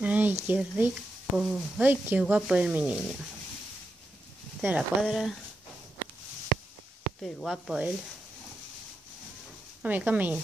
Ay, qué rico. Ay, qué guapo es mi niño. De la cuadra. Qué guapo él. Come, come.